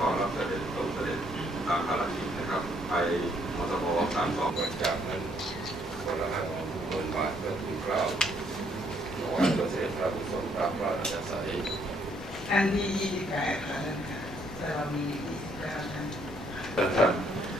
กองรับเสด็จตรงเสด็จตามพาราชกิจนะครับ ไปมสบสามสองจากนั้นคนละห้าหมื่นบาทเพื่อทุนกล้าวถวายเสด็จพระบุตรสมตามพระราชสัยอันที่ยี่สิบแปดค่ะท่านค่ะแต่เรามียี่สิบเก้าท่าน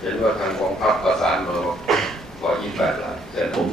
เห็นว่าทางกองพัรประสานมาขอยี่สิบแปดล้านแต่ผม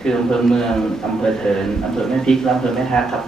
คืออำเภอเมืองอำเภอเถินอำเภอแม่พริกแลอำเภอแม่ทาครับ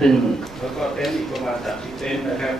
ซึ่งแล้วก็เต็นท์อีกประมาณสามสิบเต็นท์นะครับ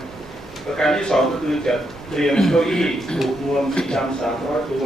ประการที่สองก็คือจะเตรียมเก้าอี้ปลูกนวมสีดำ300ตัว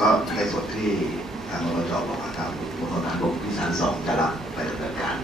ก็ในส่วนที่ทางรจบอกว่าทางมณฑลทหารบกที่สามสองจะรับไปดำเนินการ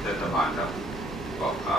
เทศบาลครับกอบขา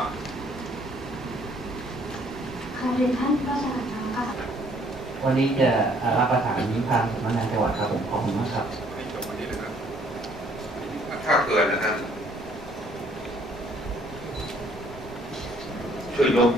ค่ะเรียนท่านราชการค่ะวันนี้จะรับประสานทางสำนักงานจังหวัดครับผมขอบคุณมากครับให้จบวันนี้นะครับถ้าเกินนะครับ ช่วยยก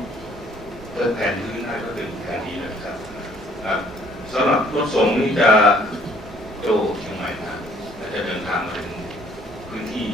เติมแผ่นพื้นได้ก็ถึงแผ่นดีนะครับครับสำหรับรถส่งนี่จะโจเชียงใหม่นะและจะเดินทางมาถึงพื้นที่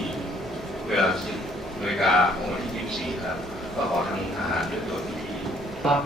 เวลา10นาฬิกาของวันที่ 24 ครับก็ขอทางทหารด้วยตัวพิธีครับ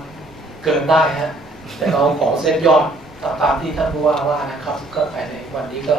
เกินได้ฮะแต่เราขอเส้นยอดตามตามที่ท่านผู้ว่าว่านะครับ ก็ภายในวันนี้ก็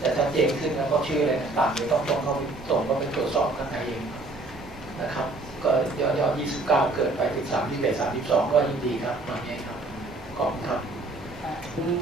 จะชัดเจนขึ้นแล้วก็ชื่ออะไรต่างๆเดี๋ยวต้องต้องเข้าไปส่งก็เป็นตรวจสอบข้างในเองนะครับ ก็ยอดยอด29 เกิดไปถึง3 21 32 ก็ยินดีครับตอนนี้ครับขอบคุณครับนี่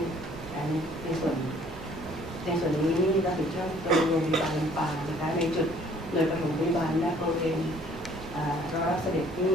อันนี้ในส่วนในส่วนนี้รับผิดชอบโดยโรงพยาบาลลำปางนะคะในจุดหน่วยปฐมพยาบาลและบริเวณอ่ารอรับเสด็จที่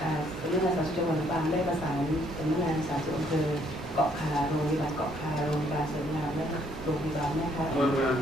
อ่าสำนักงานสาธารณสุขจังหวัดลำปางได้ประสานสำนักงานสาธารณสุขอำเภอเกาะคาโรงพยาบาลเกาะคาโรงพยาบาลเสริมงามและโรงพยาบาลแม่คะเมืองเมือง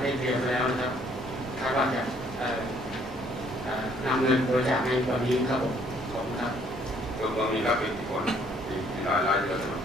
ได้เตรียมไปแล้วนะครับคาดว่าจะเอ่อเอ่อ นำเงินบริจาคในวันนี้ครับผมขอบคุณครับรวมมีรับเป็นกี่คนมีรายรายเยอะนะครับ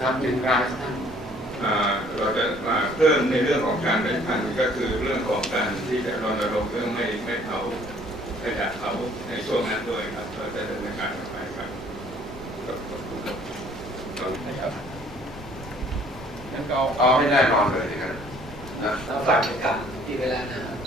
ครับหนึ่งรายท่านอ่าเราจะมาเพิ่มในเรื่องของการเป็นพันก็คือเรื่องของการที่จะรณรงค์เรื่องไม่ไม่เผาไม่ดัดเผาในช่วงนั้นด้วยครับเราจะดำเนินการต่อไปครับขอบคุณครับขอบคุณครับงั้นก็เอาเอาให้แน่นอนเลยนะครับนะแล้วฝากเป็นการที่เวลานะครับ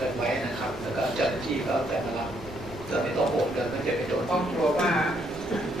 ก็ที่รวมๆกันไว้นะครับ แล้วก็เจ้าหน้าที่ก็จะมารับจะไม่ต้องโหดกันก็จะไปโดนเพราะกลัวว่า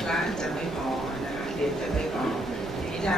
ร้านจะไม่พอนะคะเด็กจะไม่พอทีนี้ถ้า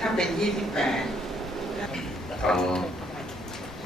ถ้าเป็นยี่สิบแปดทาง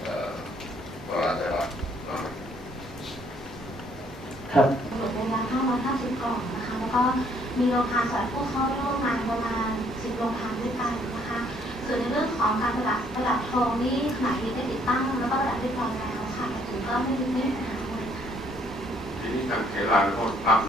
เอ่อว่าจะรับเนาะครับกำหนดระยะ550กล่องนะคะ แล้วก็มีโรงทานสำหรับผู้เข้าร่วมงานประมาณ 10โรงทานด้วยกันนะคะ ส่วนในเรื่องของการประดับประดับทองนี่ขณะนี้ได้ติดตั้งแล้วก็ ทีนี้ทางเขลานเขารับ